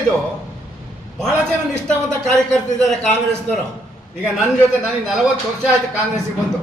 ಎರಡನೇದು, ಬಹಳ ಜನ ನಿಷ್ಠಾವಂತ ಕಾರ್ಯಕರ್ತರಿದ್ದಾರೆ ಕಾಂಗ್ರೆಸ್ನವರು. ಈಗ ನನ್ನ ಜೊತೆ ನನಗೆ ನಲವತ್ತು ವರ್ಷ ಆಯಿತು ಕಾಂಗ್ರೆಸ್ಸಿಗೆ ಬಂದು.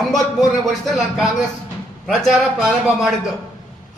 ಎಂಬತ್ಮೂರನೇ ವರ್ಷದಲ್ಲಿ ನಾನು ಕಾಂಗ್ರೆಸ್ ಪ್ರಚಾರ ಪ್ರಾರಂಭ ಮಾಡಿದ್ದು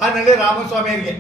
ಹಾನಲ್ಲಿ ರಾಮಸ್ವಾಮಿಯವರಿಗೆ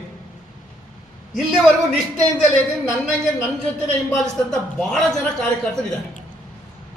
ಇಲ್ಲಿವರೆಗೂ ನಿಷ್ಠೆಯಿಂದಲೇ ನನಗೆ ನನ್ನ ಜೊತೆನೇ ಹಿಂಬಾಲಿಸಿದಂಥ ಬಹಳ ಜನ ಕಾರ್ಯಕರ್ತರಿದ್ದಾರೆ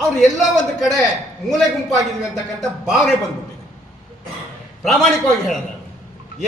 ಅವ್ರು ಎಲ್ಲ ಒಂದು ಕಡೆ ಮೂಲೆ ಗುಂಪಾಗಿದ್ವಿ ಅಂತಕ್ಕಂಥ ಭಾವನೆ ಬಂದ್ಬಿಟ್ಟಿದೆ. ಪ್ರಾಮಾಣಿಕವಾಗಿ ಹೇಳೋದು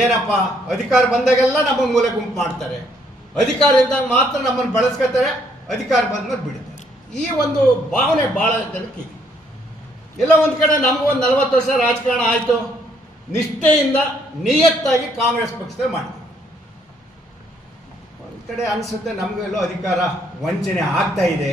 ಏನಪ್ಪ, ಅಧಿಕಾರ ಬಂದಾಗೆಲ್ಲ ನಮ್ಮ ಮೂಲೆ ಗುಂಪು ಮಾಡ್ತಾರೆ. ಅಧಿಕಾರ ಇದ್ದಾಗ ಮಾತ್ರ ನಮ್ಮನ್ನು ಬಳಸ್ಕೊತಾರೆ ಅಧಿಕಾರ ಬಂದ್ಮೇಲೆ ಬಿಡುತ್ತಾರೆ ಈ ಒಂದು ಭಾವನೆ ಭಾಳ ಜನಕ್ಕೆ ಎಲ್ಲ ಒಂದು ಕಡೆ ನಮಗೂ ಒಂದು ನಲವತ್ತು ವರ್ಷ ರಾಜಕಾರಣ ಆಯಿತು, ನಿಷ್ಠೆಯಿಂದ ನಿಯತ್ತಾಗಿ ಕಾಂಗ್ರೆಸ್ ಪಕ್ಷದ ಮಾಡಿದೆ ಒಂದು ಕಡೆ ಅನಿಸುತ್ತೆ ನಮಗೂ ಎಲ್ಲೋ ಅಧಿಕಾರ ವಂಚನೆ ಆಗ್ತಾ ಇದೆ,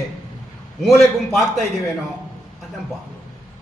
ಮೂಲೆ ಗುಂಪು ಆಗ್ತಾ ಇದೀವೇನೋ ಅದನ್ನ ಭಾವನೆ.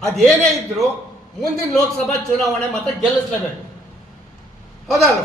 ಅದೇನೇ ಇದ್ದರೂ ಮುಂದಿನ ಲೋಕಸಭಾ ಚುನಾವಣೆ ಮತ್ತೆ ಗೆಲ್ಲಿಸಲೇಬೇಕು. ಹೌದಲ್ವ?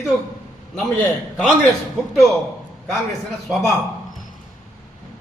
ಇದು ನಮಗೆ ಕಾಂಗ್ರೆಸ್ ಹುಟ್ಟು ಕಾಂಗ್ರೆಸ್ಸಿನ ಸ್ವಭಾವ.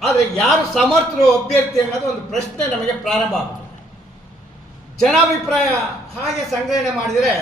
ಆದರೆ ಯಾರು ಸಮರ್ಥರು ಅಭ್ಯರ್ಥಿ ಅನ್ನೋದು ಒಂದು ಪ್ರಶ್ನೆ ನಮಗೆ ಪ್ರಾರಂಭ ಆಗುತ್ತೆ. ಜನಾಭಿಪ್ರಾಯ ಹಾಗೆ ಸಂಗ್ರಹಣೆ ಮಾಡಿದರೆ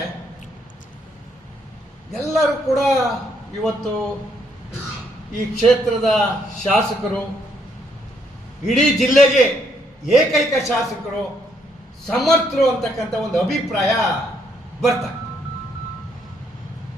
ಎಲ್ಲರೂ ಕೂಡ ಇವತ್ತು ಈ ಕ್ಷೇತ್ರದ ಶಾಸಕರು, ಇಡೀ ಜಿಲ್ಲೆಗೆ ಏಕೈಕ ಶಾಸಕರು, ಸಮರ್ಥರು ಅಂತಕ್ಕಂಥ ಒಂದು ಅಭಿಪ್ರಾಯ ಬರ್ತಾರೆ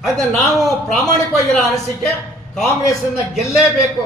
ಅದನ್ನ ನಾವು ಪ್ರಾಮಾಣಿಕವಾಗಿರೋ ಅನಿಸಿಕೆ ಕಾಂಗ್ರೆಸ್ಸನ್ನು ಗೆಲ್ಲೇಬೇಕು.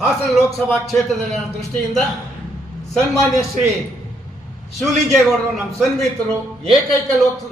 ಹಾಸನ ಲೋಕಸಭಾ ಕ್ಷೇತ್ರದಲ್ಲಿ ನನ್ನ ದೃಷ್ಟಿಯಿಂದ ಸನ್ಮಾನ್ಯ ಶ್ರೀ ಶಿವಲಿಂಗೇಗೌಡರು ನಮ್ಮ ಸನ್ಮಿತರು ಏಕೈಕ ಲೋಕ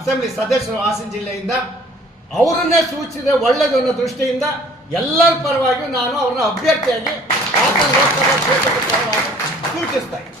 ಅಸೆಂಬ್ಲಿ ಸದಸ್ಯರು ಹಾಸನ ಜಿಲ್ಲೆಯಿಂದ ಅವರನ್ನೇ ಸೂಚಿಸಿದ್ರೆ ಒಳ್ಳೆಯದು ಅನ್ನೋ ದೃಷ್ಟಿಯಿಂದ ಎಲ್ಲರ ಪರವಾಗಿ ನಾನು ಅವರನ್ನ ಅಭ್ಯರ್ಥಿಯಾಗಿ ಹಾಸನ ಲೋಕಸಭಾ ಕ್ಷೇತ್ರದ ಪರವಾಗಿ ಸೂಚಿಸ್ತಾ ಇದ್ದೀನಿ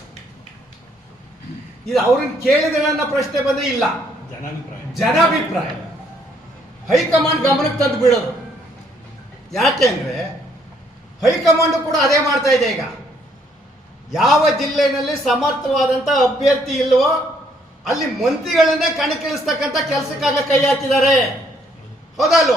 ಇದು ಅವ್ರನ್ನ ಕೇಳಿದ್ರೆ ನನ್ನ ಪ್ರಶ್ನೆ ಬಂದರೆ ಇಲ್ಲ. ಜನಾಭಿಪ್ರಾಯ. ಜನಾಭಿಪ್ರಾಯ. ಹೈಕಮಾಂಡ್ ಗಮನಕ್ಕೆ ತಂದು ಬಿಡೋದು. ಯಾಕೆ ಅಂದರೆ, ಹೈಕಮಾಂಡು ಕೂಡ ಅದೇ ಮಾಡ್ತಾ ಇದೆ ಈಗ. ಯಾವ ಜಿಲ್ಲೆಯಲ್ಲಿ ಸಮರ್ಥವಾದಂಥ ಅಭ್ಯರ್ಥಿ ಇಲ್ಲವೋ ಅಲ್ಲಿ ಮಂತ್ರಿಗಳನ್ನೇ ಕಣಕ್ಕಿಳಿಸ್ತಕ್ಕಂಥ ಕೆಲಸಕ್ಕಾಗ ಕೈ ಹಾಕಿದ್ದಾರೆ. ಹೌದಲ್ವ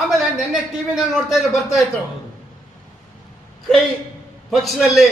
ಆಮೇಲೆ ನಿನ್ನೆ ಟಿ ವಿನಲ್ಲಿ ನೋಡ್ತಾ ಇದ್ರೆ ಬರ್ತಾ ಇತ್ತು. ಕೈ ಪಕ್ಷದಲ್ಲಿ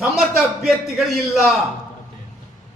ಸಮರ್ಥ ಅಭ್ಯರ್ಥಿಗಳು ಇಲ್ಲ.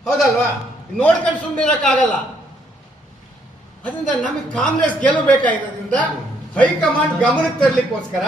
ಹೌದಲ್ವಾ? ನೋಡ್ಕೊಂಡು ಸುಮ್ಮನಿರಕ್ಕಾಗಲ್ಲ ಅದರಿಂದ ನಮಗೆ ಕಾಂಗ್ರೆಸ್ ಗೆಲ್ಲಬೇಕಾಗಿರೋದ್ರಿಂದ ಹೈಕಮಾಂಡ್ ಗಮನಕ್ಕೆ ತರಲಿಕ್ಕೋಸ್ಕರ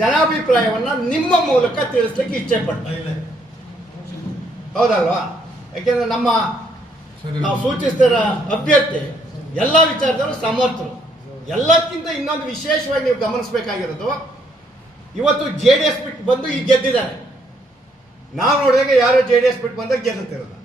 ಜನಾಭಿಪ್ರಾಯವನ್ನ ನಿಮ್ಮ ಮೂಲಕ ತಿಳಿಸ್ಲಿಕ್ಕೆ ಇಚ್ಛೆ ಪಡ್ತಾರೆ ಹೌದಲ್ವಾ? ಯಾಕೆಂದ್ರೆ ನಮ್ಮ ನಾವು ಸೂಚಿಸ್ತಿರೋ ಅಭ್ಯರ್ಥಿ ಎಲ್ಲ ವಿಚಾರದಲ್ಲೂ ಸಮರ್ಥರು. ಎಲ್ಲಕ್ಕಿಂತ ಇನ್ನೊಂದು ವಿಶೇಷವಾಗಿ ನೀವು ಗಮನಿಸಬೇಕಾಗಿರೋದು ಇವತ್ತು ಜೆ ಡಿ ಎಸ್ ಬಿಟ್ಟು ಬಂದು ಈಗ ಗೆದ್ದಿದ್ದಾರೆ. ನಾವು ನೋಡಿದಾಗ ಯಾರೋ ಜೆ ಡಿ ಎಸ್ ಬಿಟ್ಟು ಬಂದಾಗ ಗೆದ್ದಿರೋದು.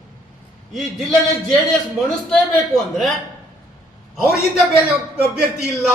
ಈ ಜಿಲ್ಲೆಯಲ್ಲಿ ಜೆ ಡಿ ಎಸ್ ಮಣಿಸ್ಲೇಬೇಕು ಅಂದ್ರೆ ಅವ್ರಿಗಿಂತ ಬೇರೆ ಅಭ್ಯರ್ಥಿ ಇಲ್ಲ.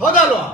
ಹೌದಲ್ವಾ?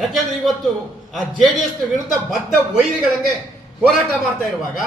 ಯಾಕೆಂದ್ರೆ ಇವತ್ತು ಆ ಜೆ ಡಿ ಎಸ್ ವಿರುದ್ಧ ಬದ್ಧ ವೈರಿಗಳಂಗೆ ಹೋರಾಟ ಮಾಡ್ತಾ ಇರುವಾಗ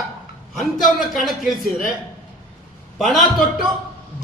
ಅಂಥವ್ರನ್ನ ಕಣಕ್ಕಿಳಿಸಿದ್ರೆ ಪಣ ತೊಟ್ಟು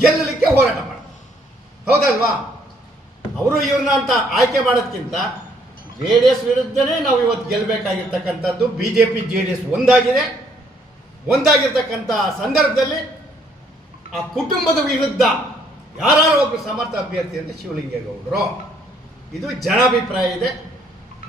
ಗೆಲ್ಲಲಿಕ್ಕೆ ಹೋರಾಟ ಮಾಡ್ತಾರೆ. ಹೌದಲ್ವಾ? ಅವರು ಇವ್ರನ್ನ ಅಂತ ಆಯ್ಕೆ ಮಾಡೋದ್ಕಿಂತ ಜೆ ಡಿ ಎಸ್ ವಿರುದ್ಧನೇ ನಾವು ಇವತ್ತು ಗೆಲ್ಲಬೇಕಾಗಿರ್ತಕ್ಕಂಥದ್ದು B J P J D S ಒಂದಾಗಿದೆ. ಒಂದಾಗಿರ್ತಕ್ಕಂಥ ಸಂದರ್ಭದಲ್ಲಿ ಆ ಕುಟುಂಬದ ವಿರುದ್ಧ ಯಾರು ಒಬ್ಬರು ಸಮರ್ಥ ಅಭ್ಯರ್ಥಿ ಅಂತ ಶಿವಲಿಂಗೇಗೌಡರು. ಇದು ಜನಾಭಿಪ್ರಾಯ ಇದೆ.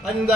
ಅದರಿಂದ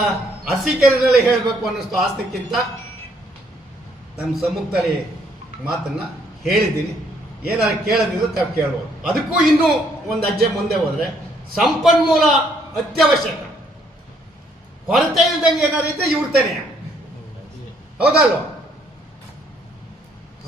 ಹಸಿಕೆರೆನಲ್ಲಿ ಹೇಳಬೇಕು ಅನ್ನಿಸ್ತು ಆಸ್ತಿಕ್ಕಿಂತ. ನಮ್ಮ ಸಮ್ಮುಖದಲ್ಲಿ ಮಾತನ್ನ ಹೇಳಿದ್ದೀನಿ. ಏನಾದ್ರು ಕೇಳದಿದ್ರೆ ತಪ್ಪು ಕೇಳ್ಬೋದು. ಅದಕ್ಕೂ ಇನ್ನೂ ಒಂದು ಅಜ್ಜೆ ಮುಂದೆ ಹೋದರೆ ಸಂಪನ್ಮೂಲ ಅತ್ಯವಶ್ಯಕ. ಕೊರತೆ ಇಲ್ದಂಗೆ ಏನಾದ್ರು ಇದ್ರೆ ಇವ್ರತೇನೆ ಹೌದಲ್ವ?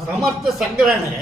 ಸಮರ್ಥ ಸಂಗ್ರಹಣೆ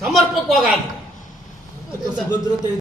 ಸಮರ್ಪಕವಾಗಿ Eu sou